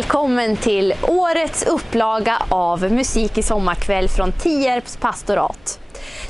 Välkommen till årets upplaga av Musik i sommarkväll från Tierps pastorat.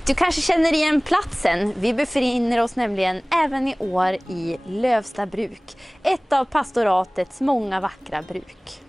Du kanske känner igen platsen. Vi befinner oss nämligen även i år i Lövsta bruk, ett av pastoratets många vackra bruk.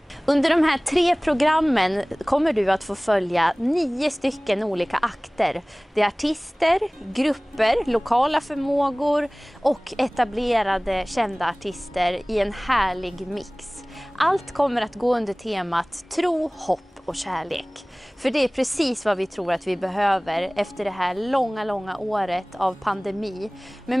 Under de här tre programmen kommer du att få följa nio stycken olika akter. Det är artister, grupper, lokala förmågor och etablerade kända artister i en härlig mix. Allt kommer att gå under temat tro, hopp och kärlek. För det är precis vad vi tror att vi behöver efter det här långa, långa året av pandemi. Med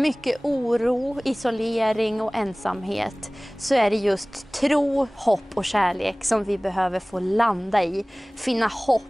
mycket oro, isolering och ensamhet så är det just tro, hopp och kärlek som vi behöver få landa i. Finna hopp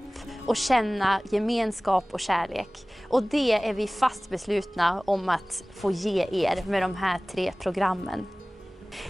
och känna gemenskap och kärlek. Och det är vi fast beslutna om att få ge er med de här tre programmen.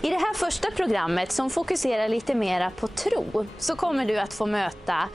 I det här första programmet som fokuserar lite mera på tro så kommer du att få möta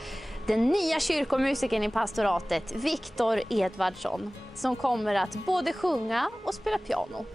den nya kyrkomusikern i pastoratet, Viktor Edvardsson, som kommer att både sjunga och spela piano.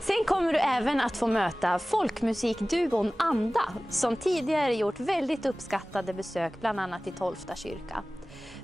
Sen kommer du även att få möta folkmusikduon Anda, som tidigare gjort väldigt uppskattade besök bland annat i Tolfta kyrka.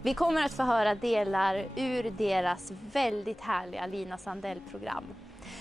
Vi kommer att få höra delar ur deras väldigt härliga Lina Sandell-program.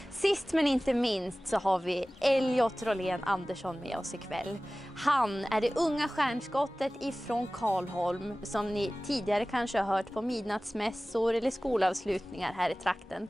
Sist men inte minst så har vi Elliot Rolén Andersson med oss ikväll. Han är det unga stjärnskottet ifrån Karlholm som ni tidigare kanske har hört på midnattsmässor eller skolavslutningar här i trakten.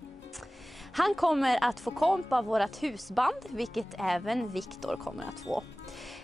Han kommer att få komp av vårt husband, vilket även Viktor kommer att få.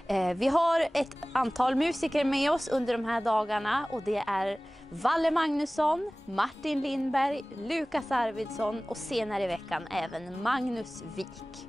Eh, vi har ett antal musiker med oss under de här dagarna och det är Valle Magnusson, Martin Lindberg, Lukas Arvidsson och senare i veckan även Magnus Wik.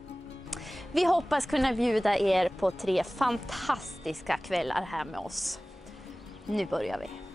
Vi hoppas kunna bjuda er på tre fantastiska kvällar här med oss. Nu börjar vi.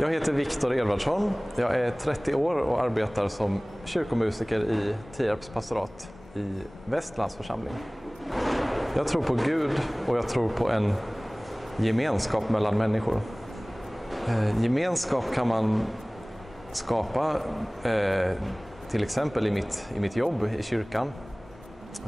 Jag heter Viktor Edvardsson. Jag är 30 år och arbetar som kyrkomusiker i Tierps pastorat i Västlands församling. Jag tror på Gud och jag tror på en gemenskap mellan människor. Eh, gemenskap kan man skapa eh, till exempel i mitt, i mitt jobb i kyrkan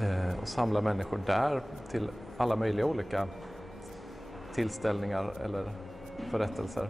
eh, och samla människor där till alla möjliga olika tillställningar eller förrättelser.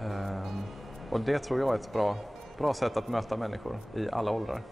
Ehm, och det tror jag är ett bra, bra sätt att möta människor i alla åldrar.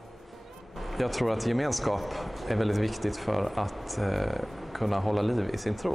Jag tror att gemenskap är väldigt viktigt för att eh, kunna hålla liv i sin tro.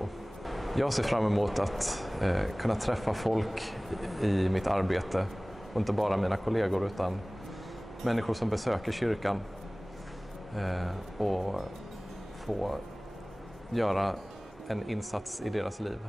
Jag ser fram emot att eh, kunna träffa folk i mitt arbete och inte bara mina kollegor utan människor som besöker kyrkan eh, och få göra en insats i deras liv.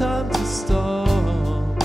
Time to stop.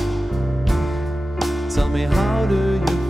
Tell me, how do you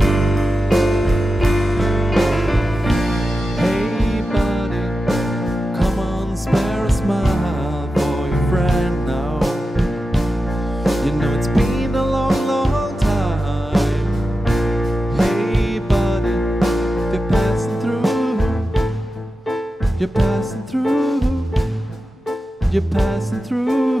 You're passing through.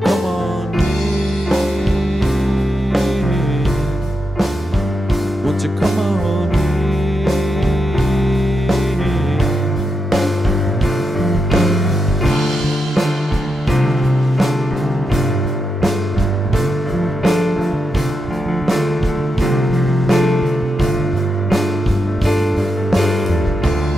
Come on in. Won't you come on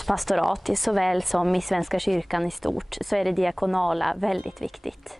in? Pastorat, såväl som i Svenska kyrkan i stort, så är det diakonala väldigt viktigt.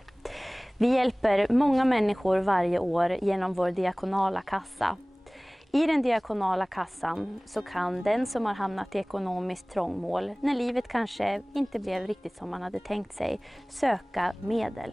Vi hjälper många människor varje år genom vår diakonala kassa. I den diakonala kassan så kan den som har hamnat i ekonomiskt trångmål, när livet kanske inte blev riktigt som man hade tänkt sig, söka medel.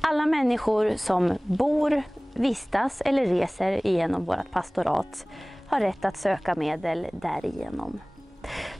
Alla människor som bor, vistas eller reser igenom vårt pastorat har rätt att söka medel därigenom.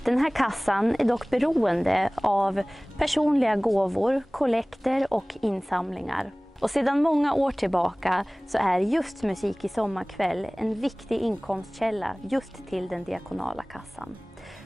Den här kassan är dock beroende av personliga gåvor, kollekter och insamlingar. Och sedan många år tillbaka så är just musik i sommarkväll en viktig inkomstkälla just till den diakonala kassan.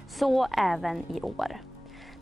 Så även i år.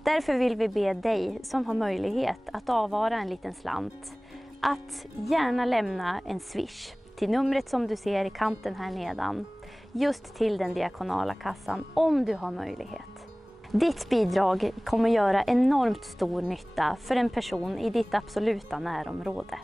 Därför vill vi be dig som har möjlighet att avvara en liten slant att gärna lämna en swish till numret som du ser i kanten här nedan just till den diakonala kassan om du har möjlighet. Ditt bidrag kommer göra enormt stor nytta för en person i ditt absoluta närområde.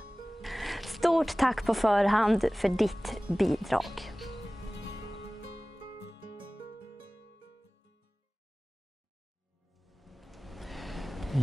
Stort tack på förhand för ditt bidrag.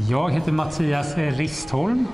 Jag heter Mattias Ristholm.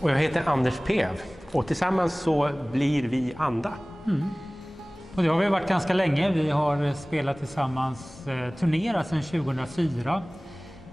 Och jag heter Anders Pev och tillsammans så blir vi Anda. Och det har vi varit ganska länge. Vi har eh, spelat tillsammans, eh, turnerat sedan 2004.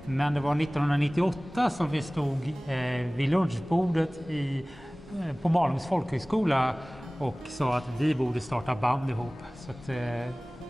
Men det var 1998 som vi stod eh, vid lunchbordet i, eh, på Malungs folkhögskola och sa att vi borde starta band ihop. Så att, eh,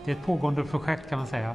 det är ett pågående projekt kan man säga.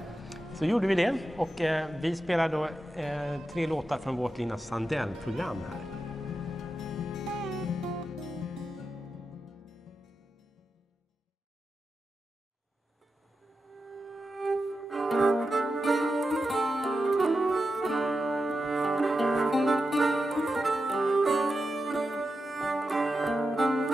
Så gjorde vi det och eh, vi spelar då eh, tre låtar från vårt Lina Sandell-program här.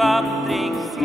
vandringstid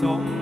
som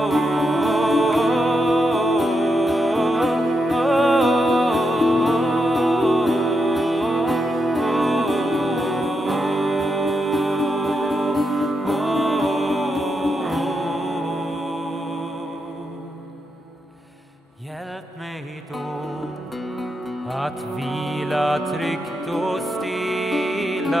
vila tryggt och stilla.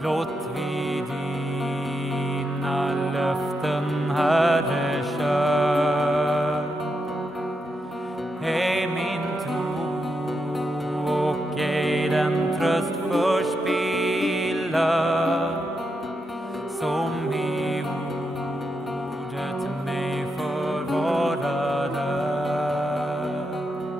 Blott vid dina löften, Herre,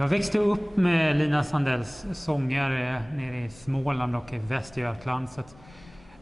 Jag växte upp med Lina Sandells sånger nere i Småland och i Västergötland. Så att,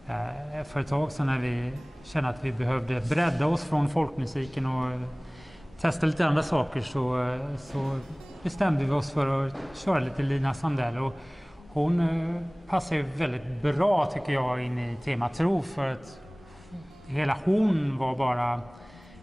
eh, för ett tag sedan när vi kände att vi behövde bredda oss från folkmusiken och testa lite andra saker så, så bestämde vi oss för att köra lite Lina Sandell. Och hon eh, passar ju väldigt bra tycker jag in i temat tro för att hela hon var bara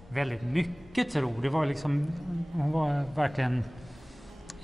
väldigt mycket tro. Det var liksom, hon var verkligen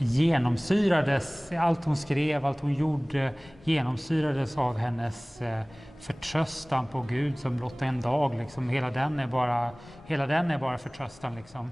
genomsyrades, allt hon skrev, allt hon gjorde genomsyrades av hennes eh, förtröstan på Gud som blott en dag. Liksom. Hela, den är bara, hela den är bara förtröstan. Liksom.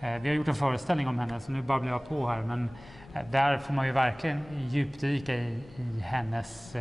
Eh, vi har gjort en föreställning om henne, så nu babblar jag på här. Men eh, där får man ju verkligen djupdyka i, i hennes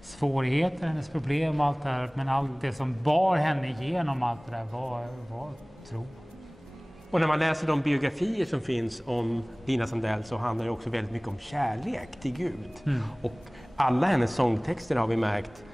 svårigheter, hennes problem och allt det här. Men allt det som bar henne igenom allt det där var, var tro. Och när man läser de biografier som finns om Lina Sandell så handlar det också väldigt mycket om kärlek till Gud. Och alla hennes sångtexter har vi märkt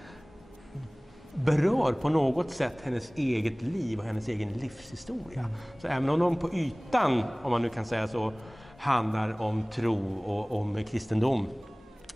berör på något sätt hennes eget liv och hennes egen livshistoria. Så även om de på ytan, om man nu kan säga så, handlar om tro och om kristendom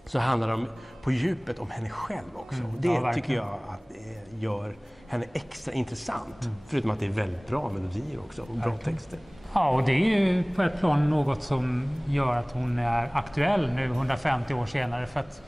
så handlar de på djupet om henne själv också. Mm, det ja, tycker jag att det gör henne extra intressant. Förutom att det är väldigt bra melodier också och bra Verkligen. texter. Ja, och det är ju på ett plan något som gör att hon är aktuell nu 150 år senare. För att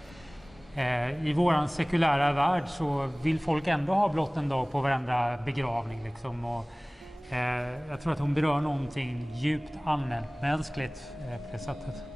eh, i våran sekulära värld så vill folk ändå ha blott en dag på varenda begravning. Liksom. Och, eh, jag tror att hon berör någonting djupt allmänmänskligt eh, på det sättet.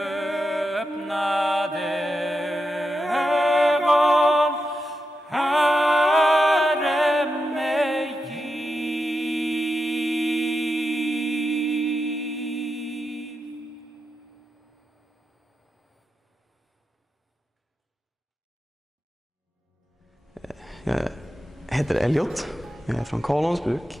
Heter Elliot. Jag är från Karlholmsbruk.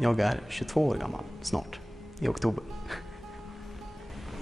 Jag är 22 år gammal snart, i oktober.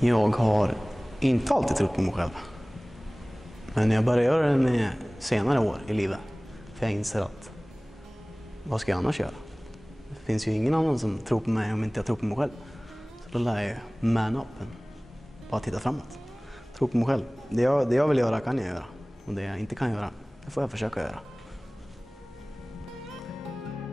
Jag har inte alltid trott på mig själv. Men jag började göra det med senare år i livet. För jag inser att, vad ska jag annars göra? Det finns ju ingen annan som tror på mig om inte jag tror på mig själv. Så då lär jag man up, bara titta framåt. Tro på mig själv. Det jag, det jag vill göra kan jag göra. Och det jag inte kan göra, det får jag försöka göra.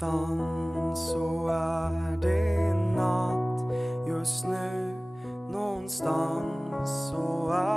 Någonstans så är det natt just nu. Någonstans så är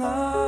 Även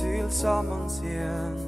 tillsammans igen.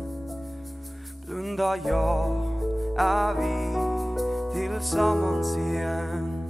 Blundar jag är vi tillsammans igen?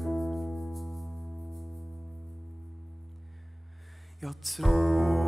Jag tror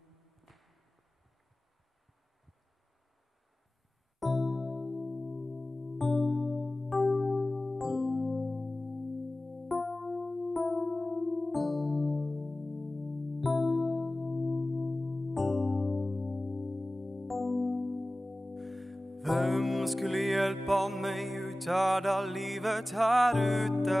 skörda livet här ute.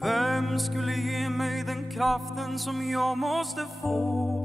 Vem skulle ge mig den kraften som jag måste få?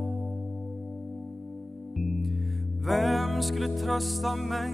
Vem skulle trösta mig?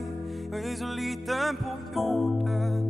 Jag är så liten på jorden.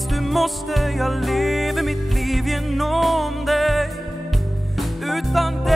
finnas, du måste Jag lever mitt liv genom dig. Utan dig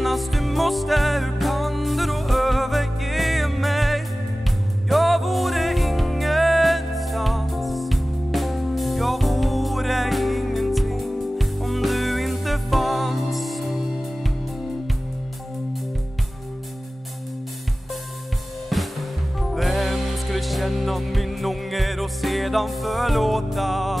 de förlåta.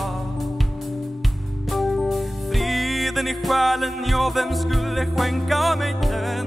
Friden i själen, ja, vem skulle skänka mig den?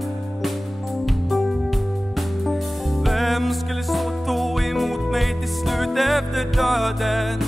Vem skulle så stå emot mig till slut efter döden?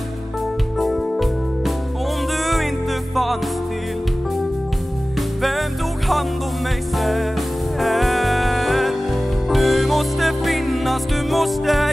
Om du inte fanns till, vem tog hand om mig sen? Du måste finnas, du måste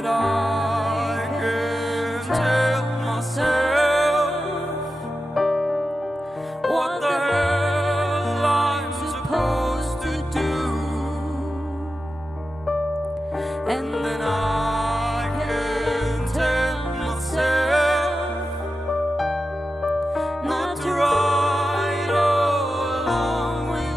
it all.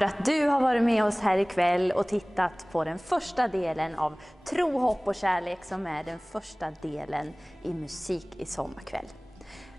För att du har varit med oss här ikväll och tittat på den första delen av Tro, hopp och kärlek som är den första delen i Musik i sommarkväll.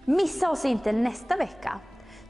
Missa oss inte nästa vecka.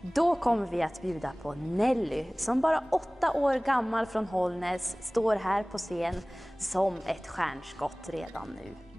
Då kommer vi att bjuda på Nelly som bara åtta år gammal från Hållnäs står här på scen som ett stjärnskott redan nu.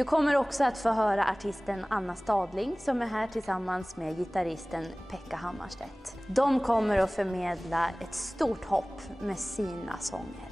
Du kommer också att få höra artisten Anna Stadling som är här tillsammans med gitarristen Pekka Hammarstedt. De kommer att förmedla ett stort hopp med sina sånger.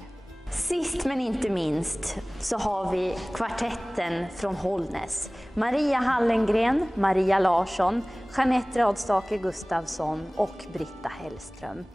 Sist men inte minst så har vi kvartetten från Hållnäs. Maria Hallengren, Maria Larsson, Jeanette Radstake Gustafsson och Britta Hellström.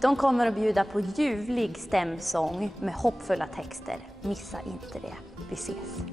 De kommer att bjuda på ljuvlig stämsång med hoppfulla texter. Missa inte det. Vi ses!